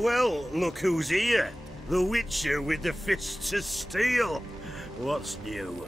Well, look who's here. The Witcher with the fists of steel. What's new?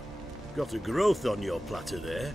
Got a growth on your platter there.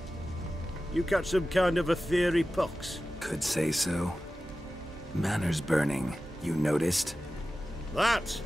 You catch some kind of a fiery pox? Could say so. Manners burning, you noticed? That?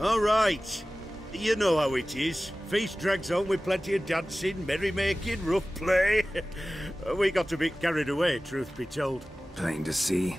All right. You know how it is. Feast drags on with plenty of dancing, merrymaking, rough play. we got a bit carried away, truth be told. Plain to see.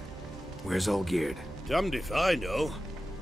Where's Olgierd? Damned if I know.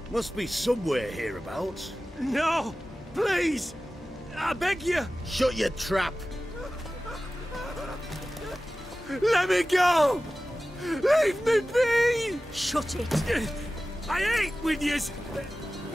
Must be somewhere hereabouts. No! Please! I beg you! Shut your trap! Let me go! Leave me be! Shut it! I ate with yous,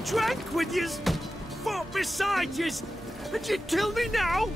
drank with yous, fought beside yous, and you kill me now?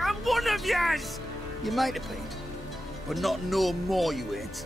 I'm one of yous! You might have been, but not no more you ain't.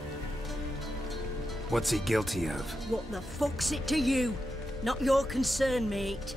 What's he guilty of? What the fuck's it to you? Not your concern, mate.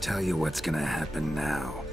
Tell you what's gonna happen now.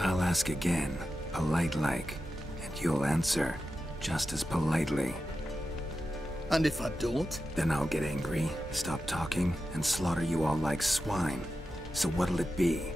I'll ask again, polite-like, and you'll answer, just as politely. And if I don't? Then I'll get angry, stop talking, and slaughter you all like swine. So what'll it be?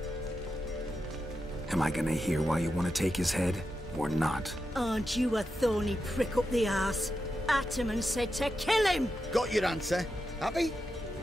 Am I gonna hear why you want to take his head, or not? Aren't you a thorny prick up the arse? Ataman said to kill him! Got your answer. Happy?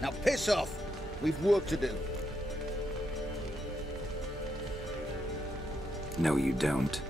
Now piss off. We've work to do. No, you don't.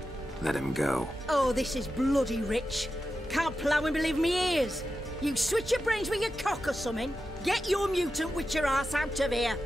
Let him go. Oh, this is bloody rich. Can't plough and believe me ears. You switch your brains with your cock or something. Get your mutant witcher ass out of here.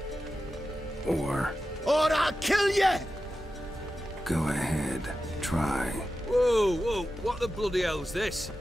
Or, Or I'll kill you! Go ahead, try. Whoa, whoa, what the bloody hell's this?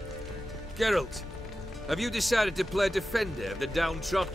Geralt, have you decided to play defender of the downtrodden?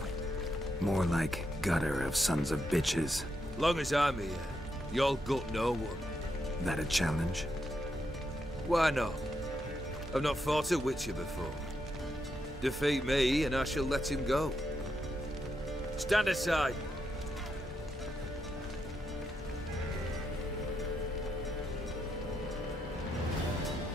More like gutter of sons of bitches. Long as I'm here, you'll gut no one. That a challenge? Why not? I've not fought a Witcher before. Defeat me and I shall let him go. Stand aside.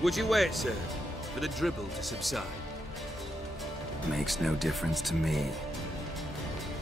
Would you wait, sir, for the dribble to subside? Makes no difference to me.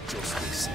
Just listen.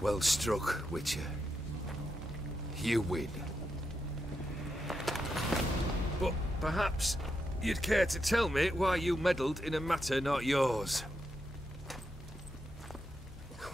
Well struck, Witcher. You win. But perhaps you'd care to tell me why you meddled in a matter not yours.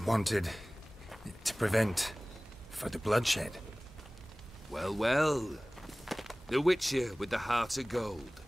Wanted to prevent further bloodshed. Well, well. The Witcher with the heart of gold.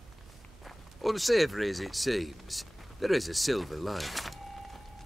Unsavoury as it seems, there is a silver lining.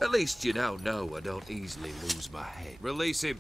At least you now know I don't easily lose my head. Release him.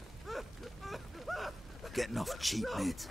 Getting off cheap, mate.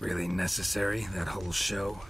Really necessary, that whole show?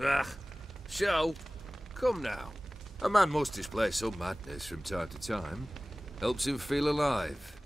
Ah, show. Come now. A man must display some madness from time to time. Helps him feel alive.